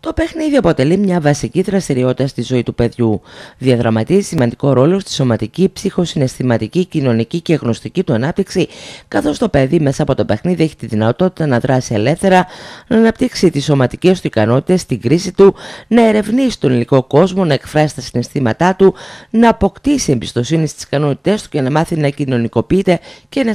Το παιχνίδι αποτελεί μια βασική δραστηριότητα στη ζωή του παιδιού. Διαδραματίζει σημαντικό ρόλο στη σωματική, ψυχοσυναισθηματική, κοινωνική και γνωστική του ανάπτυξη, καθώς το παιδί μέσα από το παιχνίδι έχει τη δυνατότητα να δράσει ελεύθερα, να αναπτύξει τις σωματικές του ικανότητες, την κρίση του, να ερευνήσει τον υλικό κόσμο, να εκφράσει τα συναισθήματά του, να αποκτήσει εμπιστοσύνη στις ικανότητές του και να μάθει να κοινωνικοποιείται και να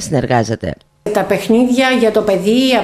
συνεργάζεται. Τα παιχνίδια για το παιδί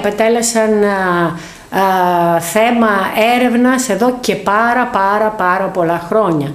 απετέλεσαν θέμα έρευνας εδώ και πάρα πάρα πάρα πολλά χρόνια.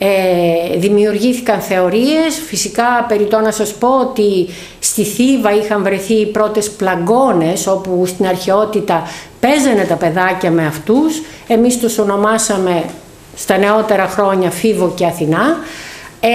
Ε, δημιουργήθηκαν θεωρίες, φυσικά περιττώ να σας πω ότι στη Θήβα είχαν βρεθεί οι πρώτες πλαγκόνες όπου στην αρχαιότητα παίζανε τα παιδάκια με αυτούς, εμείς τους ονομάσαμε στα νεότερα χρόνια Φίβο και Αθηνά ε,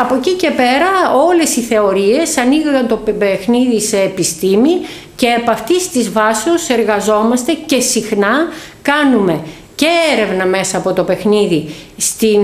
από εκεί και πέρα όλες οι θεωρίες ανοίγουν το παιχνίδι σε επιστήμη και από αυτής της βάσης εργαζόμαστε και συχνά κάνουμε και έρευνα μέσα από το παιχνίδι στην,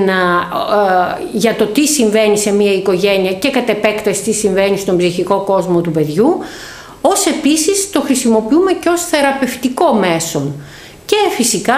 για το τι συμβαίνει σε μια οικογένεια και κατ' επέκταση τι συμβαίνει στον ψυχικό κόσμο του παιδιού, ως επίσης το χρησιμοποιούμε και ως θεραπευτικό μέσο. Και φυσικά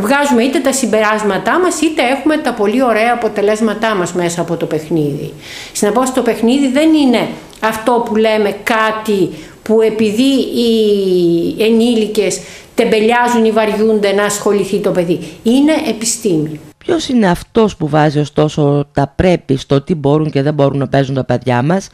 βγάζουμε είτε τα συμπεράσματά μας είτε έχουμε τα πολύ ωραία αποτελέσματά μας μέσα από το παιχνίδι. Συνεπώς το παιχνίδι δεν είναι αυτό που λέμε κάτι που επειδή οι ενήλικες τεμπελιάζουν ή βαριούνται να ασχοληθεί το παιδί. Είναι επιστήμη. Ποιος είναι αυτός που βάζει ωστόσο τα πρέπει στο τι μπορούν και δεν μπορούν να παίζουν τα παιδιά μας;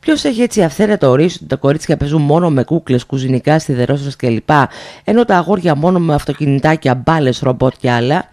Ποιος έχει έτσι αυθαίρετα ορίσει ότι τα κορίτσια παίζουν μόνο με κούκλες, κουζινικά, σιδερόσφαιρε κλπ. Ενώ τα αγόρια μόνο με αυτοκινητάκια, μπάλες, ρομπότ και άλλα;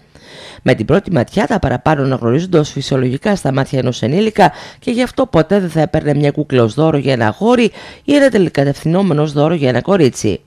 Με την πρώτη ματιά τα παραπάνω αναγνωρίζονται ως φυσιολογικά στα μάτια ενός ενήλικα και γι' αυτό ποτέ δεν θα έπαιρνε μια κούκλα ως δώρο για ένα αγόρι ή ένα τελικατευθυνόμενο δώρο για ένα κορίτσι.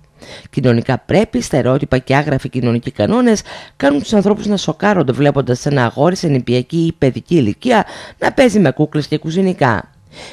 Κοινωνικά πρέπει, στερεότυπα και άγραφοι κοινωνικοί κανόνες κάνουν τους ανθρώπους να σοκάρονται βλέποντας ένα αγόρι σε νηπιακή ή παιδική ηλικία να παίζει με κούκλες και κουζινικά.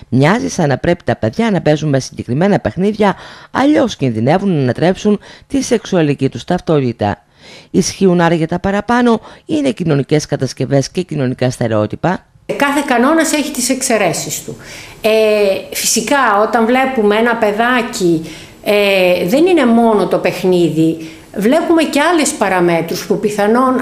Μοιάζει σαν να πρέπει τα παιδιά να παίζουν με συγκεκριμένα παιχνίδια, αλλιώς κινδυνεύουν να ανατρέψουν τη σεξουαλική τους ταυτότητα. Ισχύουν άραγε τα παραπάνω, είναι κοινωνικές κατασκευές και κοινωνικά στερεότυπα. Κάθε κανόνας έχει τις εξαιρέσεις του. Ε, φυσικά όταν βλέπουμε ένα παιδάκι ε, δεν είναι μόνο το παιχνίδι, βλέπουμε και άλλες παραμέτρους που πιθανόν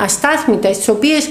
αστάθμητες, τις οποίες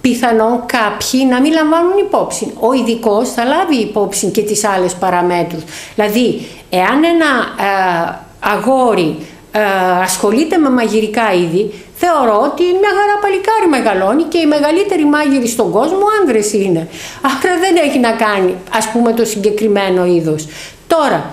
πιθανόν κάποιοι να μην λαμβάνουν υπόψη. Ο ειδικός θα λάβει υπόψη και τις άλλες παραμέτρους. Δηλαδή, εάν ένα ε, αγόρι ε, ασχολείται με μαγειρικά είδη, θεωρώ ότι μια χαρά παλικάρι μεγαλώνει και οι μεγαλύτεροι μάγειροι στον κόσμο άνδρες είναι. Άρα δεν έχει να κάνει, ας πούμε, το συγκεκριμένο είδος. Τώρα,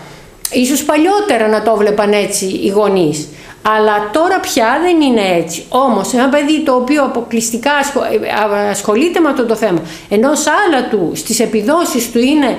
ίσως παλιότερα να το βλέπαν έτσι οι γονείς. Αλλά τώρα πια δεν είναι έτσι. Όμως ένα παιδί το οποίο αποκλειστικά ε, ασχολείται με αυτό το θέμα, ενώ άλλα του στις επιδόσεις του είναι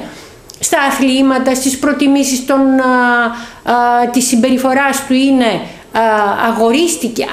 στα αθλήματα, στις προτιμήσεις των, α, α, της συμπεριφοράς του είναι α, αγορίστηκε.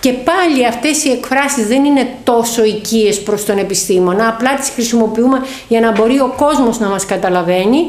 Και πάλι αυτές οι εκφράσεις δεν είναι τόσο οικίες προς τον επιστήμονα, απλά τις χρησιμοποιούμε για να μπορεί ο κόσμος να μας καταλαβαίνει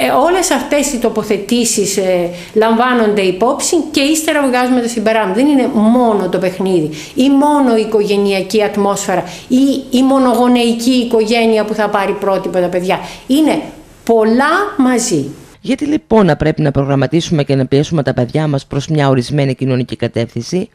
ε, όλες αυτές οι τοποθετήσεις ε, λαμβάνονται υπόψη και ύστερα βγάζουμε τα συμπεράσματα. Δεν είναι μόνο το παιχνίδι ή μόνο η οικογενειακή ατμόσφαιρα ή η μονογονεϊκή οικογένεια που θα πάρει πρότυπα τα παιδιά. Είναι πολλά μαζί. Γιατί λοιπόν να πρέπει να προγραμματίσουμε και να πιέσουμε τα παιδιά μας προς μια ορισμένη κοινωνική κατεύθυνση;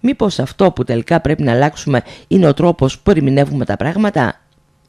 Μήπως αυτό που τελικά πρέπει να αλλάξουμε είναι ο τρόπος που ερμηνεύουμε τα πράγματα;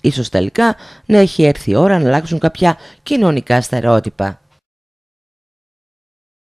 Ίσως τελικά να έχει έρθει η ώρα να αλλάξουν κάποια κοινωνικά στερεότυπα.